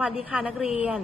วัสดีค่ะนักเรียน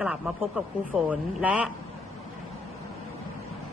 กลับมาพบกับครูฝนและ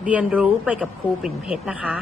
เรียนรู้ไปกับครูปิ่นเพชรนะคะ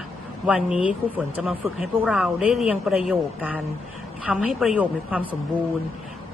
วันนี้ครูฝนจะมาฝึกให้พวกเราได้เรียงประโยคกันทำให้ประโยคมีความสมบูรณ์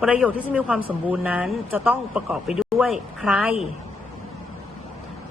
ประโยคที่จะมีความสมบูรณ์นั้น จะต้องประกอบไปด้วยใคร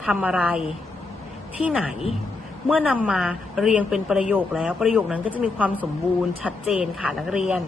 ทำอะไร ที่ไหน เมื่อนำมาเรียงเป็นประโยคแล้วประโยคนั้นก็จะมีความสมบูรณ์ชัดเจนค่ะนักเรียน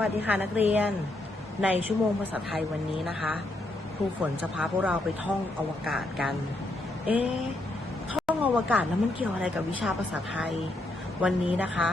วัสดีค่ะนักเรียน ในชั่วโมงภาษาไทยวันนี้นะคะครูฝนจะพาพวกเราไปท่องอวกาศกัน เอ๊ท่องอวกาศแล้วมันเกี่ยวอะไรกับวิชาภาษาไทย วันนี้นะคะ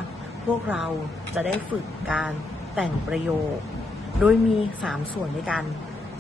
พวกเราจะได้ฝึกการแต่งประโยค โดยมี 3 ส่วนด้วยกัน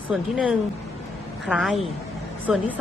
ส่วนที่ 1 ใคร ส่วนที่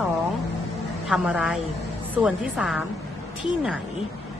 2ทำอะไร ส่วนที่ 3 ที่ไหน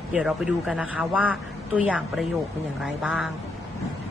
เดี๋ยวเราไปดูกันนะคะว่าตัวอย่างประโยคเป็นอย่างไรบ้าง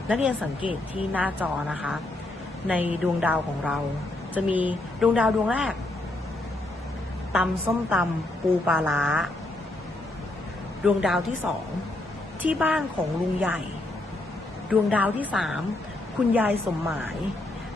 นักเรียนสังเกตที่หน้าจอนะคะ ในดวงดาวของเรา จะมีดวงดาวดวงแรกตำส้มตำปูปลาล้า ดวงดาวที่สองที่บ้านของลุงใหญ่ ดวงดาวที่สามคุณยายสมหมาย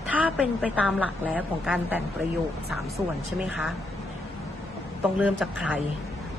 ถ้าเป็นไปตามหลักแล้วของการแต่งประโยคสามส่วนใช่ไหมคะ ต้องเริ่มจากใคร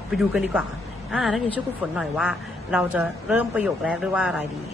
ไปดูกันดีกว่าอ่านักเรียนช่วยครูฝนหน่อยว่า เราจะเริ่มประโยคแรกด้วยว่าอะไรดี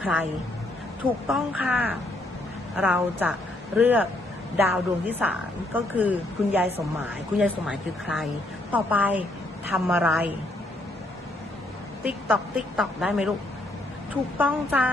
ใคร ถูกต้องค่ะ เราจะเลือกดาวดวงที่สามก็คือคุณยายสมหมาย คุณยายสมหมายคือใคร ต่อไปทำอะไร ติ๊กตอกติ๊กตอกได้ไหมลูก ถูกต้องจ้า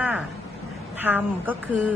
ทำก็คือ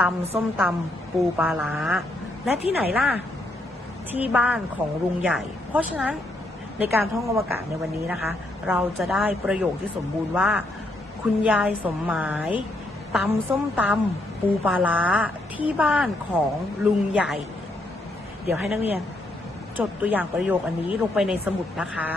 ตำส้มตำปูปลาล้า และที่ไหนล่ะ ที่บ้านของลุงใหญ่ เพราะฉะนั้นในการท่องอวกาศในวันนี้นะคะ เราจะได้ประโยคที่สมบูรณ์ว่า คุณยายสมหมายตำส้มตำปูปลาล้าที่บ้านของลุงใหญ่ เดี๋ยวให้นักเรียน จดตัวอย่างประโยคอันนี้ลงไปในสมุดนะคะ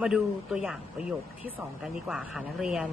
มาดูตัวอย่างประโยคที่สองกันดีกว่าค่ะนักเรียน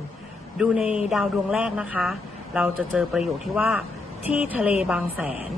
ดูในดาวดวงแรกนะคะ เราจะเจอประโยคที่ว่าที่ทะเลบางแสน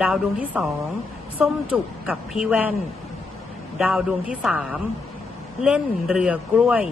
ดาวดวงที่สองส้มจุกกับพี่แว่น ดาวดวงที่สามเล่นเรือกล้วย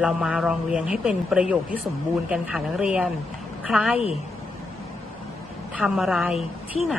เรามารองเรียงให้เป็นประโยคที่สมบูรณ์กันค่ะนักเรียน ใครทำอะไรที่ไหน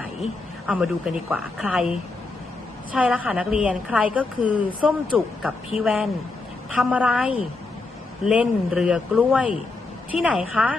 เอามาดูกันดีกว่าใคร ใช่แล้วค่ะนักเรียนใครก็คือส้มจุกกับพี่แว่นทำอะไร เล่นเรือกล้วย ที่ไหนคะ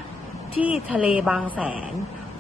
ที่ทะเลบางแสน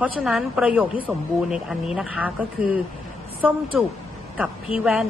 ราะฉะนั้นประโยคที่สมบูรณ์ในอันนี้นะคะก็คือ ส้มจุกกับพี่แว่น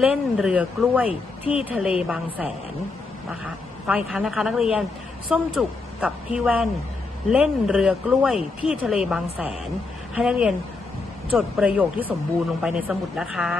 เล่นเรือกล้วยที่ทะเลบางแสนนะคะฟังอีกครั้งนะคะนักเรียน ส้มจุกกับพี่แว่น เล่นเรือกล้วยที่ทะเลบางแสน ให้นักเรียนจดประโยคที่สมบูรณ์ลงไปในสมุดนะคะ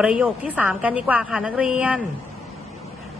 ประโยคที่สามกันดีกว่าค่ะนักเรียน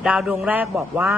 ดาวดวงแรกบอกว่า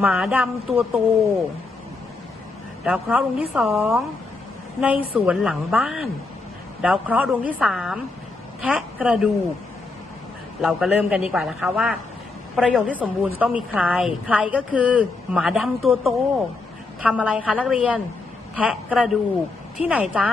หมาดำตัวโต ดาวเคราะห์ดวงที่สองในสวนหลังบ้าน ดาวเคราะห์ดวงที่สามแทะกระดูก เราก็เริ่มกันดีกว่านะคะว่า ประโยคที่สมบูรณ์จะต้องมีใคร ใครก็คือ หมาดำตัวโตทำอะไรคะนักเรียน แทะกระดูกที่ไหนจ๊ะ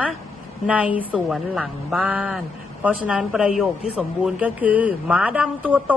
ในสวนหลังบ้าน เพราะฉะนั้นประโยคที่สมบูรณ์ก็คือ หมาดำตัวโต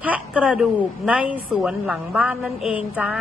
แทะกระดูกในสวนหลังบ้านนั่นเองจ้า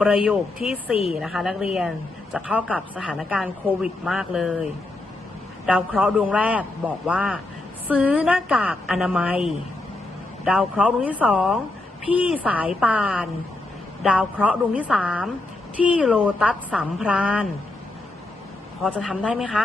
ประโยคที่ 4 นะคะนักเรียนจะเข้ากับสถานการณ์โควิดมากเลย ดาวเคราะห์ดวงแรกบอกว่า ซื้อหน้ากากอนามัย ดาวเคราะห์ดวงที่สองพี่สายปาน ดาวเคราะห์ดวงที่สามที่โลตัสสัมพรานพอจะทำได้ไหมคะ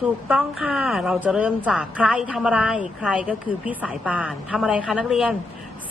ถูกต้องค่ะ เราจะเริ่มจากใครทำอะไร ใครก็คือพี่สายป่านทำอะไรคะนักเรียน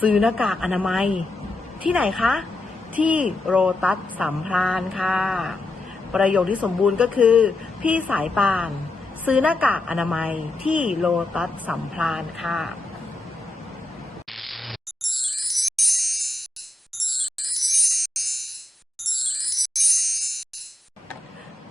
ซื้อหน้ากากอนามัย ที่ไหนคะ ที่โรตัสสัมพรานค่ะ ประโยคที่สมบูรณ์ก็คือ พี่สายป่าน ซื้อหน้ากากอนามัยที่โลตัสสัมพรานค่ะ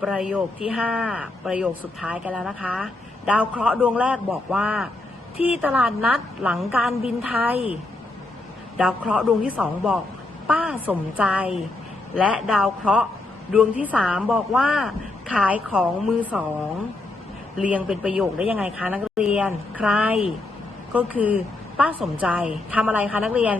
ประโยคที่ 5 ประโยคสุดท้ายกันแล้วนะคะ ดาวเคราะห์ดวงแรกบอกว่า ที่ตลาดนัดหลังการบินไทย ดาวเคราะห์ดวงที่สองบอก ป้าสมใจ และดาวเคราะห์ดวงที่สามบอกว่า ขายของมือสองเรียงเป็นประโยคได้ยังไงคะนักเรียน ใคร ก็คือป้าสมใจทำอะไรคะนักเรียน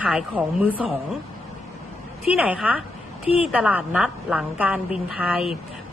ขายของมือสอง ที่ไหนคะ ที่ตลาดนัดหลังการบินไทย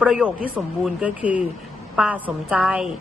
ประโยคที่สมบูรณ์ก็คือ ป้าสมใจ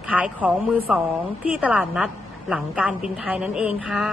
ขายของมือสอง ที่ตลาดนัดหลังการบินไทยนั่นเองค่ะ